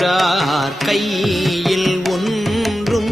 உற்றார் கையில் ஒன்றும்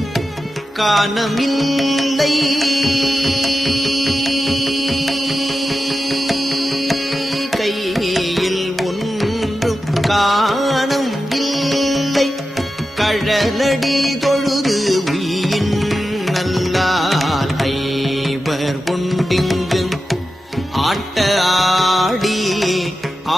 காணமில்லை. கையில் ஒன்றும் காணும் இல்லை கழலடி தொழுது உயின் நல்லால் ஐவர் கொண்டிங்கும் ஆட்ட ஆடி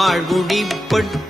ஆழ்குடிப்பட்டு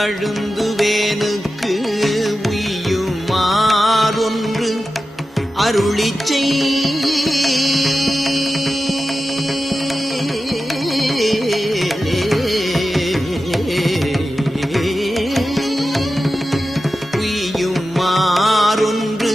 ஆழ்குடிப்பட்டு அழுந்துவேனுக்கு உய்யுமாறொன்று அருளிச் உய்யுமாறொன்று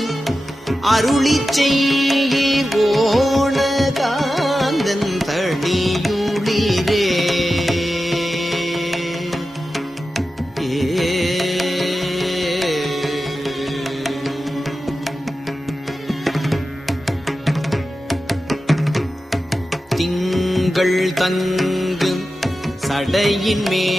அருளிச் செய்யே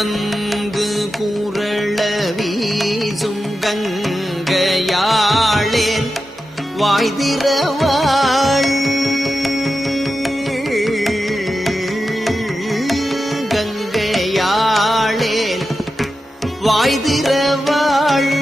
வந்து கூறள வீசும் கங்கையாளேன் வாய்திரவாள். கங்கையாளேன் வாய்திரவாள்.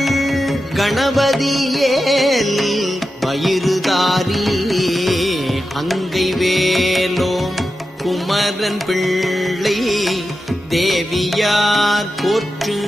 கணபதியேல் வயிறுதாரி அங்கை வேலோம் குமரன் பிள்ளை தேவியார் போற்று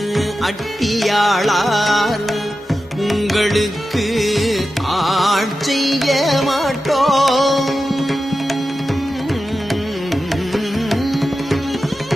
அட்டியாளார். உங்களுக்கு ஆட்சிய மாட்டோம்.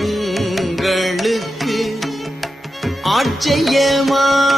உங்களுக்கு ஆட்செய்ய மாட்டோம்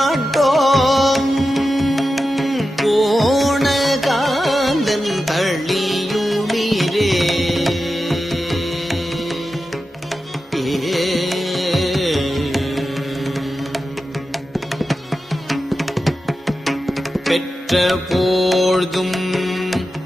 பெற்ற போழ்தும்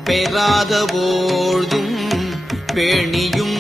பெறாத போழ்தும் பேணியும்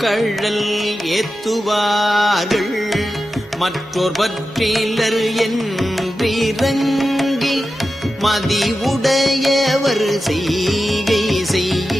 கள்ளல் ஏத்துவார்கள். மற்றொரு பற்றிலர் என்றிறங்கி மதிவுடையவர் செய்கை செய்ய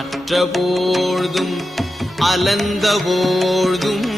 அற்ற போழ்தும் அலந்த போழ்தும்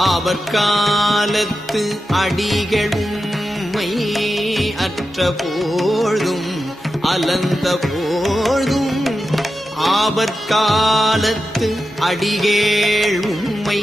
ஆவற்காலத்து அடிகளும் அற்ற போழ்தும் அலந்த போழ்தும் ஆபற்காலத்து அடிகேள் உண்மை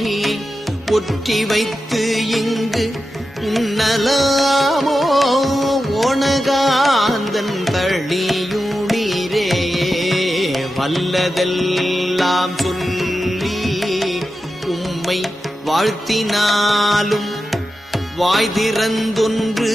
ஒற்றி வைத்து இங்கு உன்னலாமோ? ஓணகாந்தன் தளியுளிரே வல்லதெல்லாம் சொல்லி உம்மை வாழ்த்தினாலும் வாய்திறந்தொன்று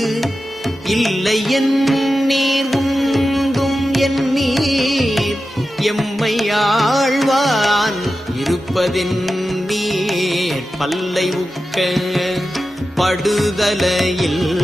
இல்லை என் நீர் உண்டும் என் நீர். எம்மை ஆழ்வான் இருப்பதென் நீர். பல்லை உக்க படுதலையில்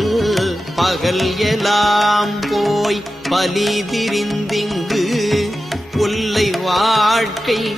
பகல் எலாம் போய் பலி திரிந்திங்கு. கொல்லை வாழ்க்கை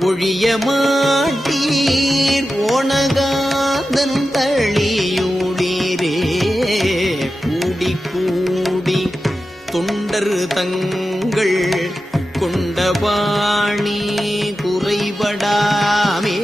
ஒழிய மாட்டீர். ஓணகாந்தன் தழியும் கொண்டர் தங்கள் கொண்டபாணி குறைபடாமே.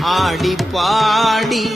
ஆடி பாடி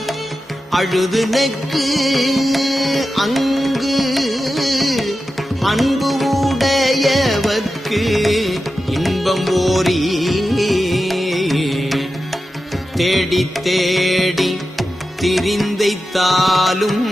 அழுது நெக்கு அங்கு. அன்பு உடையவர்க்கு இன்பம் ஓரி. தேடி தேடி திரிந்தைத்தாலும்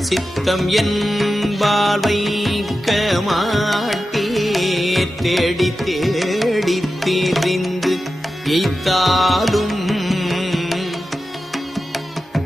சித்தம் என்பால் வைக்க மாட்டீர் தேடி தேடி திரிந்து எய்த்தாலும்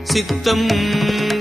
சித்தம்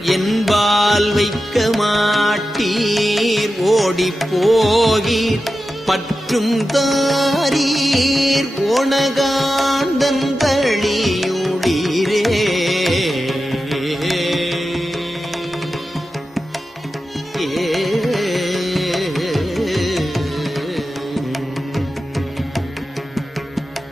என்பால் வைக்க மாட்டீர். ஓடி போகீர் பற்றும் தாரீர். ஓணகாந்தன்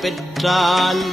பெற்றால்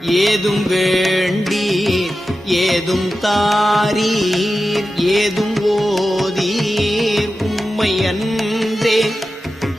ஏதும் வேண்டீர் ஏதும் தாரீர் ஏதும் ஓதீர். உம்மை அன்றே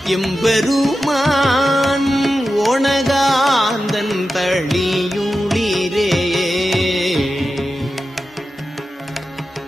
எம்பெருமான் ஓணகாந்தன் தழியுளிரே.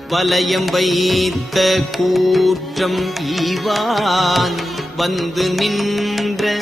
வலயம் வைத்த கூற்றம் ஈவான் வந்து நின்ற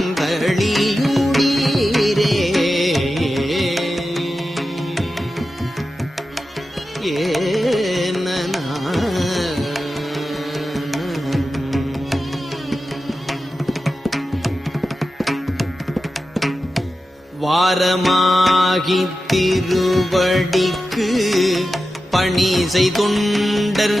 இசை தொண்டர்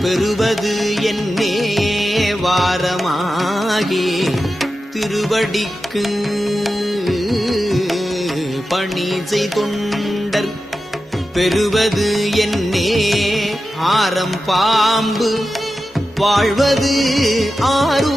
பெறுவது என்னே வாரமாகி திருவடிக்கு பணி செய்தொண்டர் பெறுவது என்னே ஆரம் பாம்பு வாழ்வது ஆரூ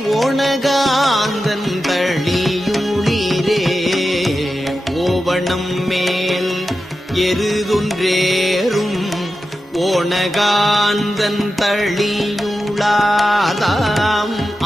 ஓணகாந்தன் தழியுளாதாம்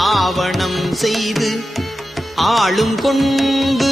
ஆவணம் செய்து ஆளும் கொண்டு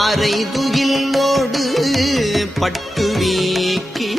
அரை பட்டு வீக்கி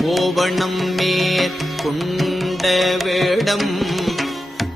கோவணம் மேற்கொண்ட வேடம்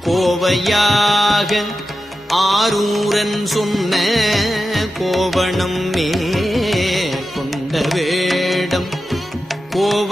கோவையாக ஆரூரன் சொன்ன கோவணம் மேற்கொண்ட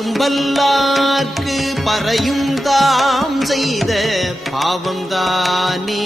பத்தும் பறையும் தாம் செய்த பாவம்தானே.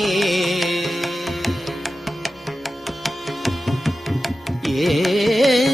ஏ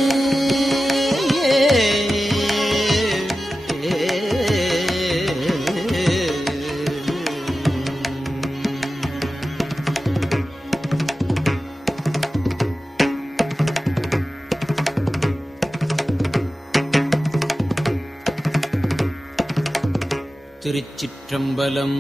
திருச்சிற்றம்பலம்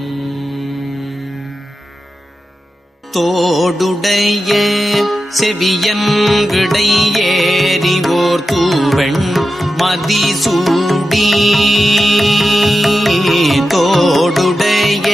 தோடுடைய செவியன்கிடை ஏறிவோர் தூவெண் மதிசூடி. தோடுடைய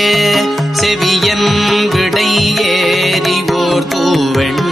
செவியன்கிடை ஏறிவோர் தூவெண்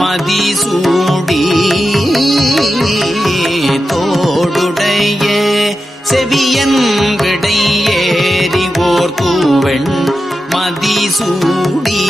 மதிசூடி. தோடுடைய செவியன் ஓர் மதிசூடி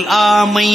ஆமை ஆமை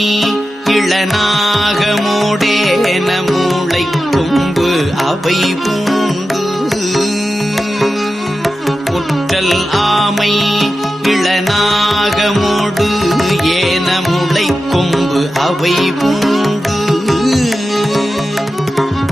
இளநாகமோடேன மூளை கொம்பு அவை பூந்து முற்றல் ஆமை இளநாகமோடு ஏன முளை கொம்பு அவை பூந்து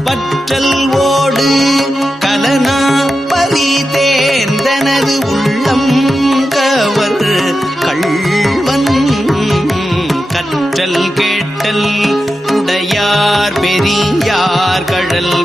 பற்றல் ஓடு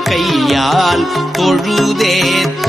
கையால் தொழுதேத்த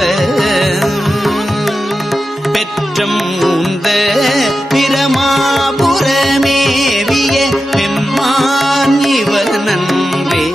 பெற்றம் உந்த பிரமாபுரமேவிய பெம்மான் இவர் நன்றே.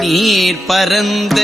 நீர் பரந்த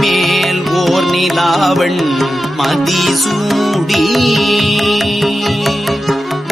மேல் ஓர் நிலாவண் மதிசூடி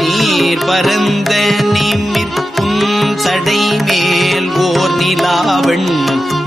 நீர் பரந்த நிமிர்க்கும் சடை மேல் ஓர் நிலாவண்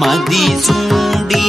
மதிசூடி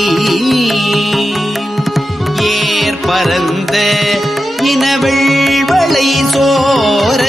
ஏர் பரந்த இனவள் வளை சோர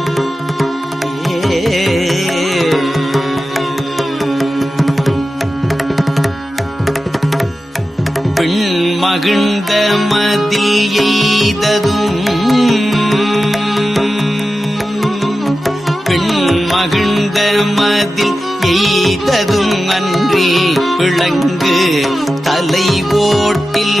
தலை ஓட்டில்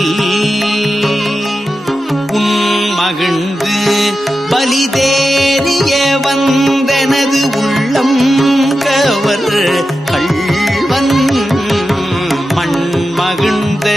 உன் மகிழ்ந்து பலிதேறிய வந்தனது உள்ளம் கவர் கள்வன். மண் மகிழ்ந்த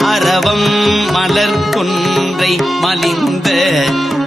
அரவம் மலர் கொன்றை மலிந்த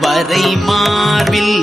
வரை மார்பில்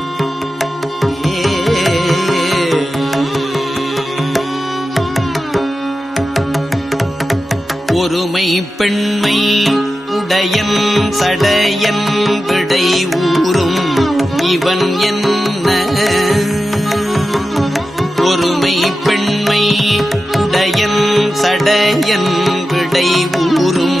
என் விடை ஊறும்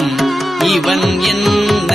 இவன் என்ன?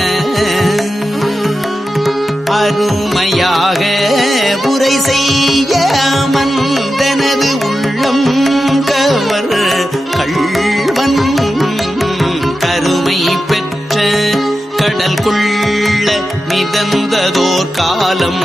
அருமையாக உரை செய்ய மந்தனது உள்ளம் கவர் கள்வன். கருமை பெற்ற கடல் கொள்ள மிதந்ததோர் காலம்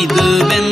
இதுவென்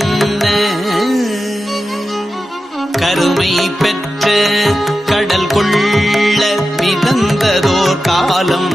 காலம்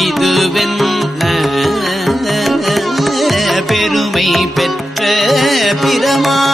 இதுவென்ன? பெருமை பெற்ற பிரமாபுரமேவிய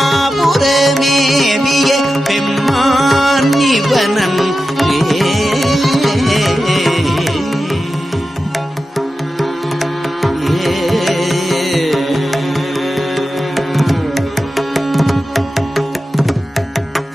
பெம்மான் இவனன்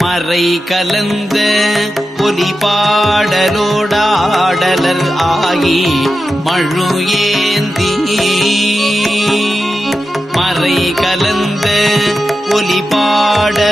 மறை கலந்த ஒலி பாடலோடாடலர் ஆகி மழு ஏந்தி. மறை கலந்த ஒலி பாடலோடாடலர்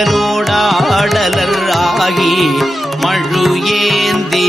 ஆகி மழு ஏந்தி.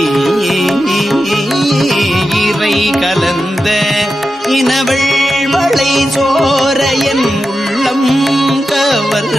இறை கலந்த இனவள் வளை சோரையன் உள்ளம் கவர்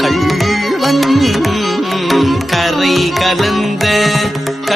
கள்வன் கரை கலந்த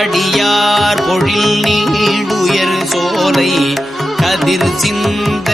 கடியார் பொழில் நீடுயர் சோலை கதிர் சிந்த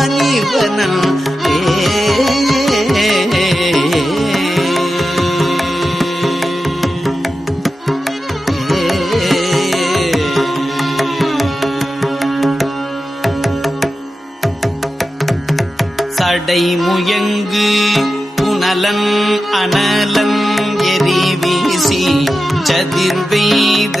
சதிர் பெய்த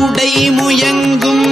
உடை முயங்கும்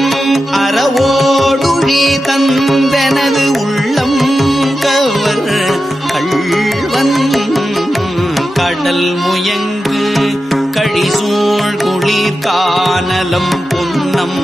அறவோடுழி தந்தனது உள்ளம் கவர் கள்வன். கடல் முயங்கு கழிசூழ் குளிர் காணலம் பொன்னம்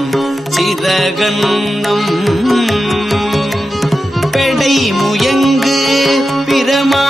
சிதகன்னம் பெடை முயங்கு பிரமா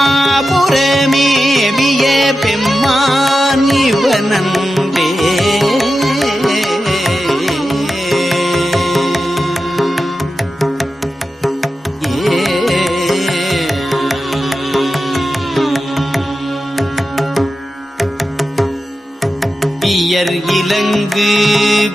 பியர் இலங்கு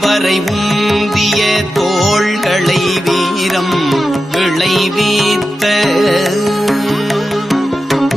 வரை உந்திய தோள்களை வீரம் விளைவித்த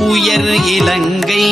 உயர் இலங்கை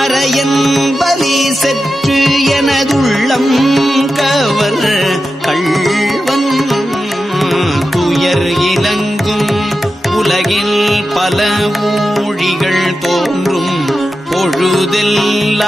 அரையன் பலி செற்று எனதுள்ளம் கவர் கள்வன். துயர் இலங்கும் உலகில் பல ஊழிகள் தோன்றும் பொழுதெல்லாம்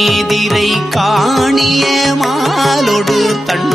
தாணுதல் காணிய மாலொடு தன்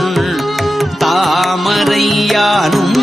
தாமரையானும்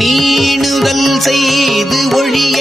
நீணுதல் செய்து ஒழிய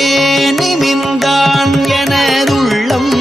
நிமிர்ந்தான் எனதுள்ளம்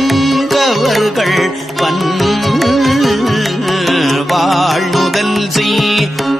கவர்கள் வன் வாழ்நுதல் செய்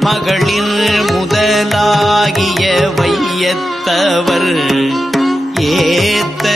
மகளிர் முதலாகிய வையத்தவர் ஏத்த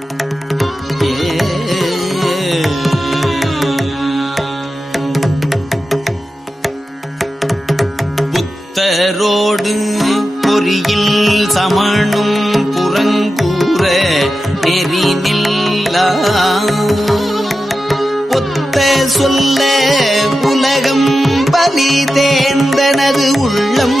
பலி தேர்ந்தனது உள்ளம்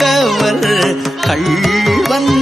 கவர் கள்வன்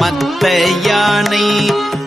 மத்த யானை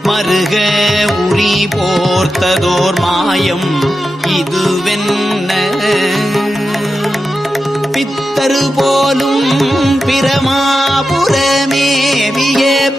மருக உரி போர்த்ததோர் மாயம் இதுவென்ன? பித்தரு போலும் பிரமாபுரமேவிய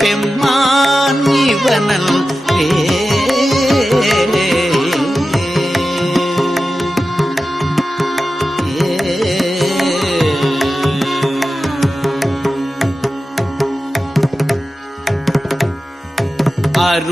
பெம்மான் இவனல் ஏ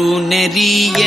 அருநெறிய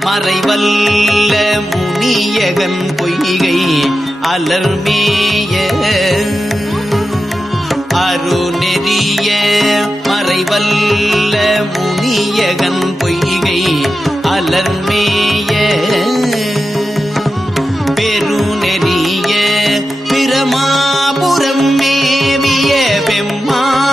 மறைவல்ல முனியகன் பொய்கை அலர்மேய. அருநெறிய மறைவல்ல முனியகன் பொய்கை அலர்மேய.